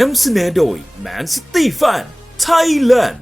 นำเสนอโดย Man City Fan Thailand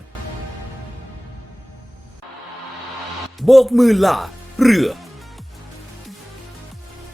โบกมือลา เรือ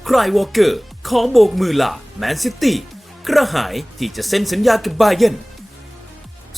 ครายวอลเกอร์ขอโบกมือลา แมนซิตี้ กระหายที่จะเซ็นสัญญากับบาเยน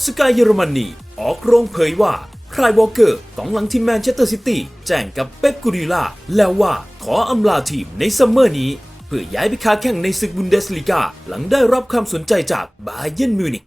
สกายเยอรมนีออกโรงเผยว่าครายวอลเกอร์กองหลังทีมแมนเชสเตอร์ซิตี้ แจ้งกับเป๊ปกูริล่าแล้วว่าขออำลาทีมในซัมเมอร์นี้ เพื่อย้ายไปค้าแข่งในศึกบุนเดสลีกาหลังได้รับความสนใจจากบาเยร์นมิวนิก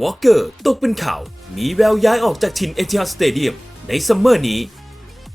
วอลเกอร์ตกเป็นข่าว มีแววย้ายออกจากทินเอทิฮัดสเตเดียมในซัมเมอร์นี้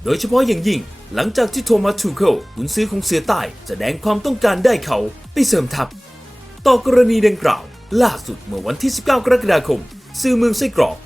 โดยเฉพาะอย่างยิ่งหลังจากที่โทมัสทูเคิลกุนซื้อของเสือใต้แสดงความต้องการได้เขาไปเสริมทัพ ต่อกรณีดังกล่าว ล่าสุดเมื่อวันที่ 19 กรกฎาคมสื่อเมืองไส้กรอก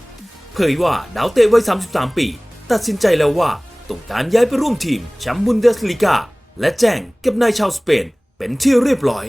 เผยว่าดาวเตะวัย 33 ปี ตัดสินใจแล้วว่าต้องการย้ายไปร่วมทีมแชมป์บุนเดสลีกา และแจ้งกับนายชาวสเปนเป็นที่เรียบร้อย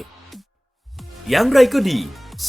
อย่างไรก็ดี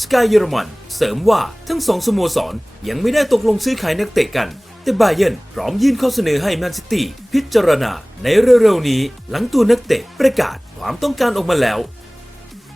สกายเยอรมันเสริมว่าทั้งสองสโมสรยังไม่ได้ตกลงซื้อขายนักเตะกัน แต่บาเยนพร้อมยื่นข้อเสนอให้แมนซิตี้พิจารณาในเร็วๆนี้ หลังตัวนักเตะประกาศความต้องการออกมาแล้ว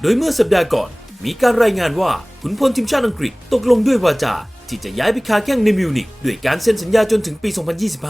โดยเมื่อสัปดาห์ก่อน มีการรายงานว่าขุนพลทีมชาติอังกฤษตกลงด้วยวาจา ที่จะย้ายไปค้าแข่งในมิวนิกด้วยการเซ็นสัญญาจนถึงปี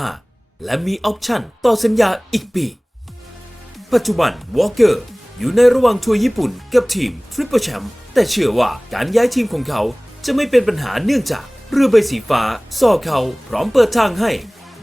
2025 และมีออปชั่นต่อสัญญาอีกปี ปัจจุบันวอลเกอร์อยู่ในระหว่างทัวร์ญี่ปุ่นกับทีมทริปเปิลแชมป์แต่เชื่อว่าการย้ายทีมของเขาจะไม่เป็นปัญหาเนื่องจากเรือใบสีฟ้าซ่อเขาพร้อมเปิดทางให้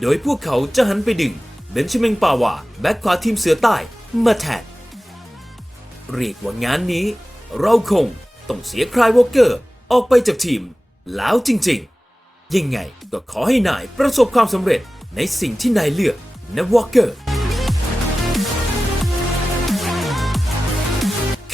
โดยพวกเขาจะหันไปดึงเบนชเมงปาวาแบ็คขวาทีมเสือใต้มาแทนเรียกว่างานนี้ เราคงต้องเสียครายวอลเกอร์ออกไปจากทีม แล้วจริงๆ ยังไงก็ขอให้นายประสบความสำเร็จในสิ่งที่นายเลือกนะวอลเกอร์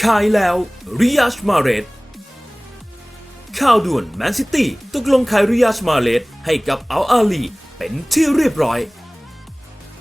ขายแล้วริยาชมาเรตข่าวด่วนแมนซิตี้ตกลงขายริยาชมาเรตให้กับอัลอาลีเป็นที่เรียบร้อย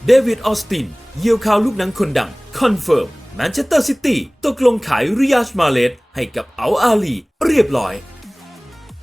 เดวิดออสตินเยี่ยวข่าวลูกหนังคนดังคอนเฟิร์มแมนเชสเตอร์ซิตี้ตกลงขายริยาชมาเลตให้กับอัลอาลีเรียบร้อย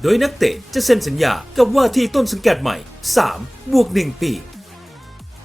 โดยนักเตะจะเซ็นสัญญากับว่าที่ต้นสังกัดใหม่ 3 บวก 1 ปี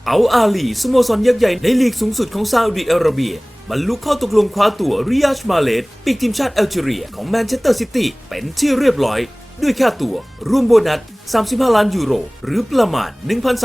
อัลอาลีสโมสรยักษ์ใหญ่ในลีกสูงสุดของซาอุดิอาระเบีย บรรลุข้อตกลงคว้าตัวริยาชมาเลตปีกทีมชาติแอลจีเรียของแมนเชสเตอร์ซิตี้เป็นที่เรียบร้อย ด้วยค่าตัวรวมโบนัส 35 ล้านยูโร หรือประมาณ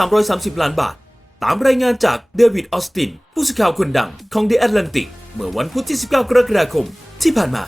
1,330 ล้านบาท ตามรายงานจากเดวิดออสติน ผู้สื่อข่าวคนดังของ The Atlantic เมื่อวันพุธที่ 19 กรกฎาคมที่ผ่านมา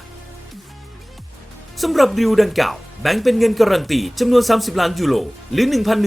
สำหรับดิวดังกล่าวแบ่งเป็นเงินการันตีจำนวน 30 ล้านยูโรหรือ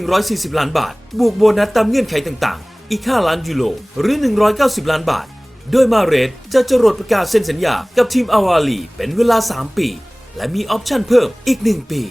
1,140 ล้านบาท บวกโบนัสตามเงื่อนไขต่างๆ อีก 5 ล้านยูโรหรือ 190 ล้านบาท โดยมาเรตจะจรดประกาศเซ็นสัญญากับทีมอาวาลีเป็นเวลา 3 ปี และมีออปชั่นเพิ่มอีก 1 ปี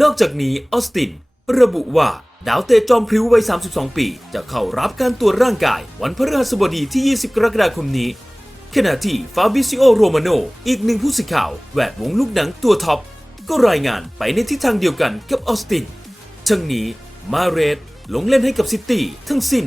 นอกจากนี้ออสติน ระบุว่าดาวเตะจอมพริ้ววัย 32 ปี จะเข้ารับการตรวจร่างกายวันพฤหัสบดีที่ 20 กรกฎาคมนี้ ขณะที่ฟาบิซิโอโรมาโนอีกหนึ่งผู้สื่อข่าว แวดวงลูกหนังตัวท็อป ก็รายงานไปในทิศทางเดียวกันกับออสตินทั้งนี้ มาเรตลงเล่นให้กับซิตี้ทั้งสิ้น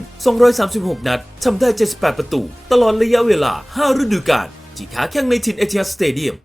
236 นัด ทำได้ 78 ประตู ตลอดระยะเวลา 5 ฤดูกาลที่ขาแข่งในทินเอทิฮัดสเตเดียม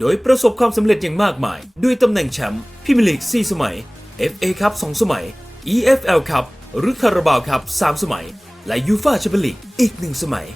โดยประสบความสำเร็จอย่างมากมาย ด้วยตำแหน่งแชมป์พรีเมียร์ลีก 4 สมัย FA คัพ 2 สมัย EFL คัพหรือคาราบาวคัพ 3 สมัย และยูฟาแชมเปี้ยนลีกอีก 1 สมัย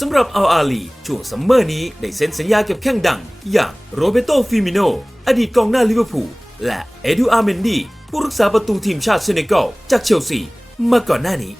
สำหรับอัลอาลี ช่วงซัมเมอร์นี้ได้เซ็นสัญญากับแข้งดัง อย่างโรเบโตฟิมิโน อดีตกองหน้าลิเวอร์พูลและเอดูอาร์เมนดี ผู้รักษาประตูทีมชาติเซเนกัลจากเชลซีมาก่อนหน้านี้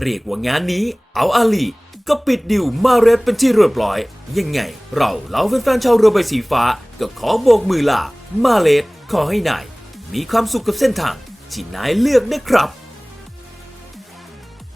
เรียกว่างานนี้เอัลอาลีก็ปิดดิวมาเรสเป็นที่เรียบร้อย ยังไง เราเหล่าแฟนๆชาวเรือใบสีฟ้า ก็ขอโบกมือลา มาเลสขอให้นาย มีความสุขกับเส้นทางที่นายเลือกนะครับ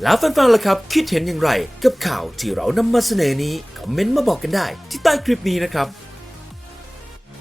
แล้วแฟนๆล่ะครับ คิดเห็นอย่างไรกับข่าวที่เรานำมาเสนอนี้ คอมเมนต์มาบอกกันได้ที่ใต้คลิปนี้นะครับ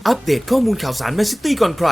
อัปเดตข้อมูลข่าวสารแมนซิตี้ก่อนใคร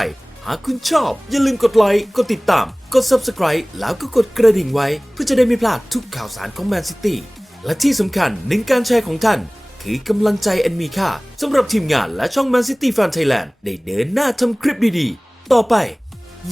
ากคุณชอบ อย่าลืมกดไลค์ กดติดตาม กด Subscribe แล้วก็กดกระดิ่งไว้ เพื่อจะได้ไม่พลาดทุกข่าวสารของแมนซิตี้และที่สำคัญหนึ่งการแชร์ของท่าน คือกำลังใจอันมีค่าสำหรับทีมงานและช่องแมนซิตี้แฟนไทยแลนด์ได้เดินหน้าทำคลิปดีๆ ต่อไป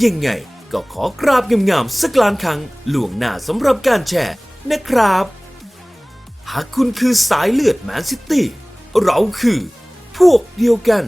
ยังไงก็ขอกราบงามๆสักล้านครั้งหลวงหน้าสำหรับการแชร์นะครับ หากคุณคือสายเลือดแมนซิตี้เราคือ พวกเดียวกัน